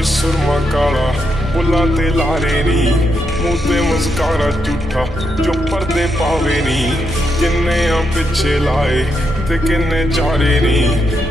ਵਿੱਚ ਸੁਰਮਾ ਕਾਲਾ, ਬੁੱਲਾਂ ਤੇ ਲਾਰੇ ਨੀ। ਮੂੰਹ ਤੇ ਮੁਸਕਾਰਾ ਝੂਠਾ, ਜੋ ਪਰਦੇ ਪਾਵੇ ਨੀ। ਕਿੰਨੇ ਆ ਪਿੱਛੇ ਲਾਏ ਤੇ ਕਿੰਨੇ ਚਾਰੇ ਨੀ।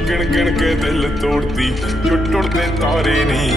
ਗਿਣ ਗਿਣ ਕੇ ਦਿਲ ਤੋੜਦੀ ਜੋ ਟੁੱਟਦੇ ਤਾਰੇ ਨੀ।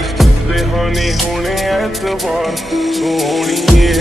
ਰਿਹਾਨੀ ਹੁਣੇ ਐਤਵਾਰ, ਸੋਹਣੀਏ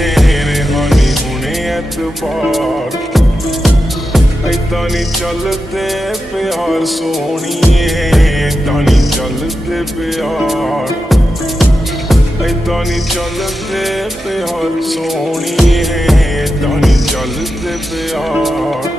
ਰਿਹਾਨੀ ਹੁਣੇ ਐਤਵਾਰ। ਏਦਾਂ ਨਹੀਂ ਚੱਲਦੇ ਪਿਆਰ, ਸੋਹਣੀਏ ਪਿਆਰ ਏਦਾਂ ਨਹੀਂ ਚੱਲਦੇ ਪਿਆਰ ਸੋਹਣੀਏ ਏਦਾਂ ਨਹੀਂ ਚੱਲਦੇ ਪਿਆਰ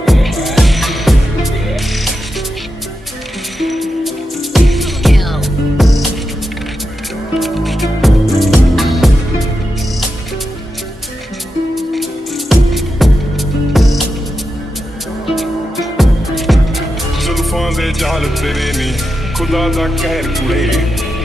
ਜ਼ੁਲਫਾਂ ਦੇ ਜਾਲ ਤੇਰੇ ਨੀ ਖੁਦਾ ਦਾ ਕਹਿਰ ਕੁੜੇ।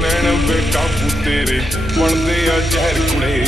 ਨੈਣ ਬੇਕਾਬੂ ਤੇਰੇ ਬਣਦੇ ਆ ਜ਼ਹਿਰ ਕੁੜੇ।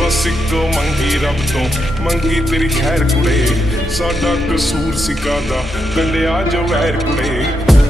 ਬਸ ਇੱਕੋ ਮੰਗੀ ਰੱਬ ਤੋਂ, ਮੰਗੀ ਤੇਰੀ ਖੈਰ ਕੁੜੇ। ਸਾਡਾ ਕਸੂਰ ਸਿਕਾਦਾ ਕੰਡਿਆ ਜੋ ਵੈਰ ਕੁੜੇ।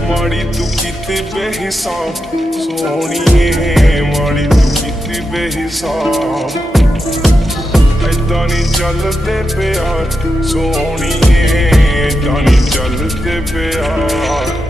ਮਾੜੀ ਤੂੰ ਕੀਤੀ ਬੇਹਿਸਾਬ, ਸੋਹਣੀਏ, ਮਾੜੀ ਤੂੰ ਕੀਤੀ ਬੇਹਿਸਾਬ। ਏਦਾਂ ਨਹੀਂ ਚੱਲਦੇ ਪਿਆਰ, ਸੋਹਣੀਏ, ਏਦਾਂ ਨਹੀਂ ਚੱਲਦੇ ਪਿਆਰ।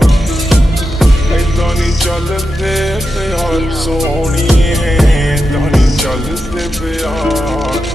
ਏਦਾਂ ਨਹੀਂ ਚੱਲਦੇ ਪਿਆਰ ਸੋਹਣੀਏ ਏਦਾਂ ਨਹੀਂ ਚੱਲਦੇ ਪਿਆਰ।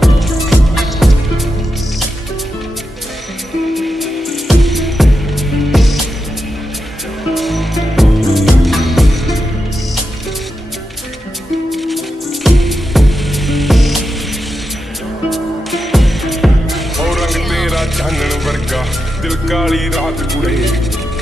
ਰੰਗ ਤੇਰਾ ਚਾਨਣ ਵਰਗਾ, ਦਿਲ ਕਾਲੀ ਰਾਤ ਕੁੜੇ।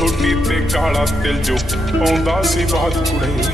ਠੋਡੀ ਤੇ ਕਾਲਾ ਤਿਲ ਜੋ ਪਾਉਂਦਾ ਸੀ ਬਾਤ ਕੁੜੇ।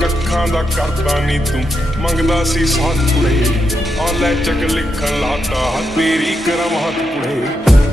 ਕੱਖਾਂ ਦਾ ਕਰਦਾ ਨਹੀਂ ਤੂੰ, ਮੰਗਦਾ ਸੀ ਸਾਥ ਕੁੜੇ। ਆ ਲੈ ਚੱਕ ਲਿਖਣ ਲਾਤਾ ਤੇਰੀ ਕਰਮਾਤ ਕੁੜੇ।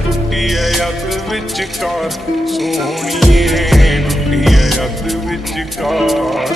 ਟੁੱਟੀ ਐ ਯੱਦ ਵਿੱਚ ਕਾਰ ਸੋਹਣੀਏ ਟੁੱਟੀ ਐ ਯੱਦ ਵਿੱਚ ਕਾਰ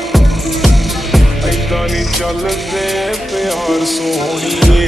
ਏਦਾਂ ਨਹੀਂ ਚੱਲਦੇ ਪਿਆਰ, ਸੋਹਣੀਏ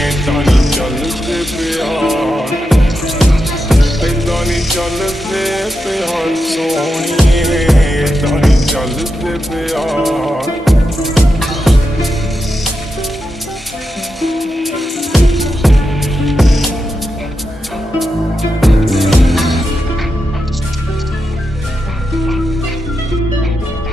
ਏਦਾਂ ਨਹੀਂ ਚੱਲਦੇ ਪਿਆਰ। ਚੱਲਦੇ ਪਿਆਰ ਸੋਹਣੀਏ ਏਦਾਂ ਨਹੀਂ ਚੱਲਦੇ ਪਿਆਰ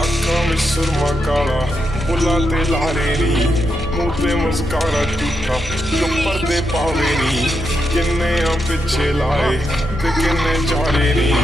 ਅੱਖਾਂ ਵਿੱਚ ਸੁਰਮਾ ਕਾਲਾ ਬੁੱਲਾਂ ਤੇ ਲਾਰੇ ਨੀ ਮੂੰਹ ਤੇ ਮੁਸਕਾਰਾ ਝੂਠਾ ਜੋ ਪਰਦੇ ਪਾਵੇ ਨਹੀਂ ਕਿੰਨੇ ਆ ਪਿੱਛੇ ਲਾਏ ਤੇ ਕਿੰਨੇ ਚਾਰੇ ਨਹੀਂ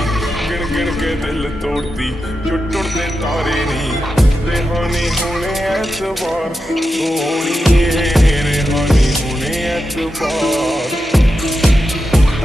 ਗਿਣ ਗਿਣ ਕੇ ਦਿਲ ਤੋੜਦੀ ਜੋ ਟੁੱਟਦੇ ਤਾਰੇ ਨਹੀਂ ਰਿਹਾਨੀ ਹੁਣੇ ਐਤਵਾਰ, ਸੋਹਣੀਏ ਰਿਹਾਨੀ ਹੁਣੇ ਐਤਵਾਰ।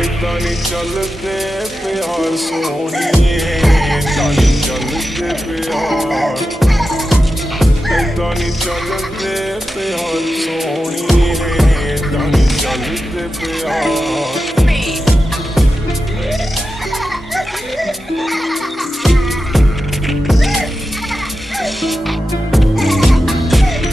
ਏਦਾਂ ਨਹੀਂ ਚੱਲਦੇ ਪਿਆਰ, ਸੋਹਣੀਏ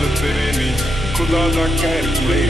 ਜ਼ੁਲਫਾਂ ਤੇਰੇ ਨੀ। ਖੁਦਾ ਦਾ ਕਹਿਰ ਕੁੜੇ।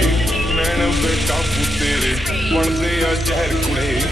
ਨੈਣ ਬੇਕਾਬੂ ਤੇਰੇ। ਬਣਦੇ ਆ ਜ਼ਹਿਰ ਕੁੜੇ।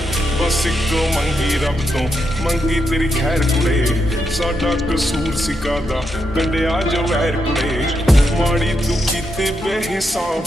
ਬਸ ਇੱਕੋ ਮੰਗੀ ਰੱਬ ਤੋਂ। ਮੰਗੀ ਤੇਰੀ ਖੈਰ ਕੁੜੇ। ਸਾਡਾ ਕਸੂਰ ਸਿਕਾਦਾ ਕੰਡਿਆ ਜੋ ਵੈਰ ਕੁੜੇ। ਮਾੜੀ ਤੂੰ ਕੀਤੀ ਬੇਹਿਸਾਬ।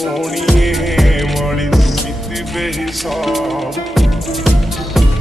ਸੋਹਣੀਏ, ਮਾੜੀ ਤੂੰ ਕੀਤੀ ਬੇਹਿਸਾਬ।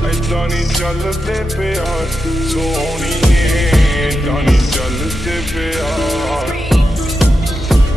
ਏਦਾਂ ਨਹੀਂ ਚੱਲਦੇ ਪਿਆਰ। ਸੋਹਣੀਏ, ਏਦਾਂ ਨਹੀਂ ਚੱਲਦੇ ਪਿਆਰ।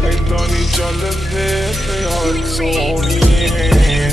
ਏਦਾਂ ਨਹੀਂ ਚੱਲਦੇ ਪਿਆਰ ਸੋਹਣੀਏ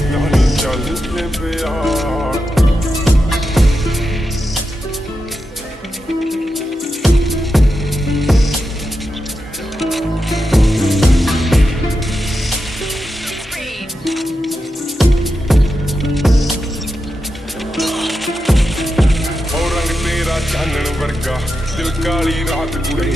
ਲੱਗਾ ਦਿਲ ਕਾਲੀ ਰਾਤ ਕੁੜੇ।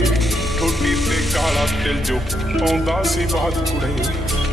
ਠੋਡੀ ਤੇ ਕਾਲਾ ਤਿਲ ਜੋ ਆਉਂਦਾ ਸੀ ਬਾਤ ਕੁੜੇ।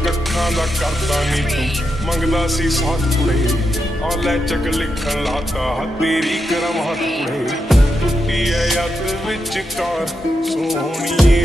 ਕੱਖਾਂ ਦਾ ਕਰਦਾ ਨਹੀਂ ਤੂੰ, ਮੰਗਦਾ ਸੀ ਸਾਥ ਕੁੜੇ। ਆ ਲੈ ਚੱਕ ਲਿਖਣ ਲਾਤਾ ਤੇਰੀ ਕਰਮਾਂ ਕੁੜੇ। ਟੁੱਟੀ ਐ ਅੱਧ ਵਿੱਚ ਕਾਰ ਸੋਹਣੀਏ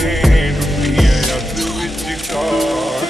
ਟੁੱਟੀ ਐ ਅੱਧ ਵਿੱਚ ਕਾਰ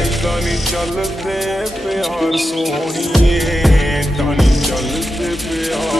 ਐਦਾਂ ਚੱਲਦੇ ਪਿਆਰ, ਸੋਹਣੀਏ ਤਾਂ ਨਹੀਂ ਚੱਲਦੇ ਪਿਆਰ।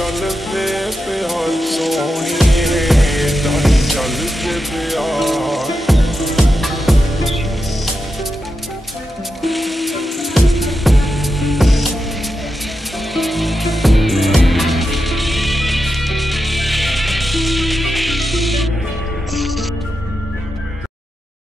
ਚੱਲਦੇ ਪਿਆ ਸੋਹਣੀਏ ਤਾਂ ਚੱਲਦੇ ਪਿਆ।